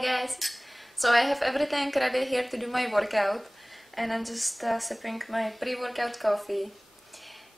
guys! So I have everything ready here to do my workout and I'm just uh, sipping my pre-workout coffee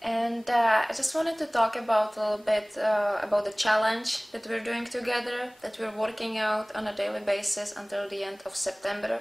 and uh, I just wanted to talk about a little bit uh, about the challenge that we're doing together that we're working out on a daily basis until the end of September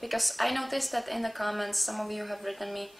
because I noticed that in the comments some of you have written me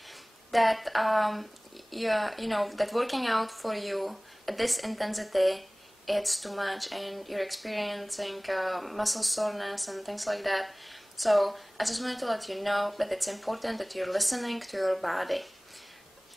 that um, you know that working out for you at this intensity it's too much and you're experiencing uh, muscle soreness and things like that. So I just wanted to let you know that it's important that you're listening to your body.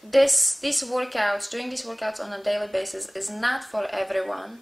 This, these workouts, doing these workouts on a daily basis is not for everyone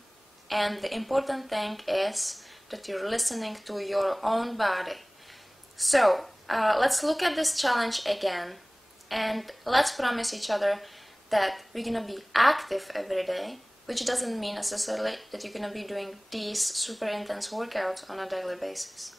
and the important thing is that you're listening to your own body. So uh, let's look at this challenge again and let's promise each other that we're gonna be active every day which doesn't mean necessarily that you're to be doing these super intense workouts on a daily basis.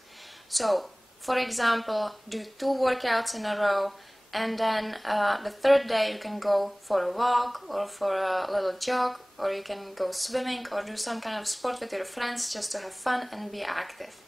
So, for example, do two workouts in a row and then uh, the third day you can go for a walk or for a little jog or you can go swimming or do some kind of sport with your friends just to have fun and be active.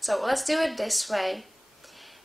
So let's do it this way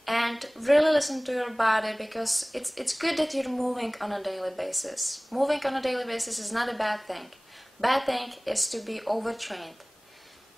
and really listen to your body because it's it's good that you're moving on a daily basis. Moving on a daily basis is not a bad thing. Bad thing is to be overtrained.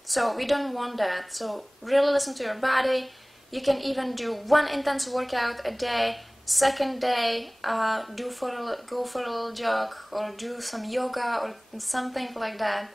So we don't want that. So really listen to your body. You can even do one intense workout a day. Second day, uh, do for a, go for a little jog or do some yoga or something like that,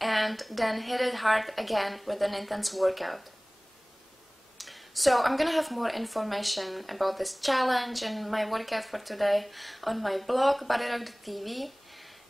and then hit it hard again with an intense workout. So I'm gonna have more information about this challenge and my workout for today on my blog BodyRock.tv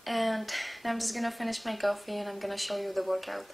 and I'm just gonna finish my coffee and I'm gonna show you the workout.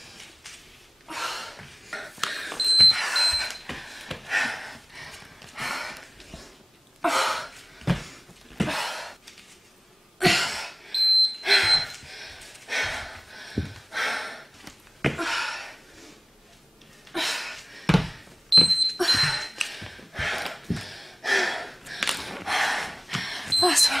Last one.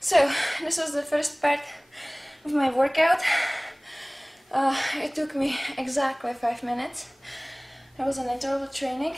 So, this was the first part of my workout. Uh, it took me exactly five minutes. It was an interval training.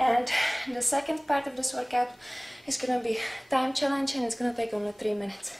And the second part of this workout is gonna be time challenge and it's gonna take only three minutes.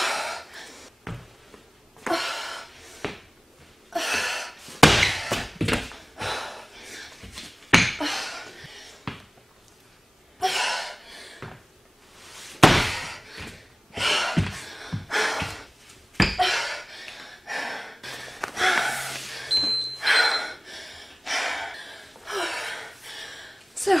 So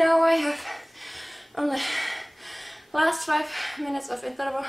now I have only last five minutes of interval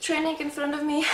training in front of me.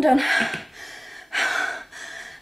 Done.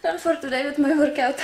Done for today with my workout.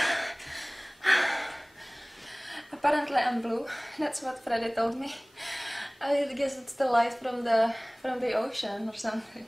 Apparently I'm blue. That's what Freddy told me. I guess it's the light from the from the ocean or something.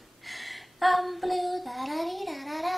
I'm blue. Da -da -da -da -da.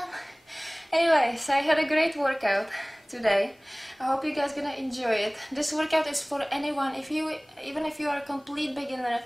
Anyways, I had a great workout today. I hope you guys gonna enjoy it. This workout is for anyone. If you, even if you are a complete beginner,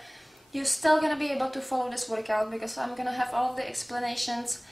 you're still gonna be able to follow this workout because I'm gonna have all the explanations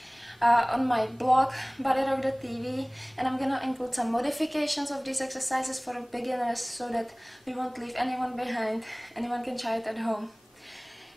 uh, on my blog BodyRock.tv and I'm gonna include some modifications of these exercises for beginners so that we won't leave anyone behind. Anyone can try it at home.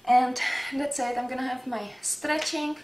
And that's it. I'm gonna have my stretching.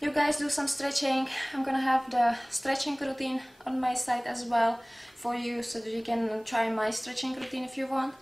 You guys do some stretching. I'm gonna have the stretching routine on my site as well for you so that you can try my stretching routine if you want.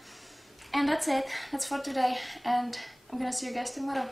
And that's it. That's for today and I'm gonna see you guys tomorrow.